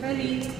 Feliz.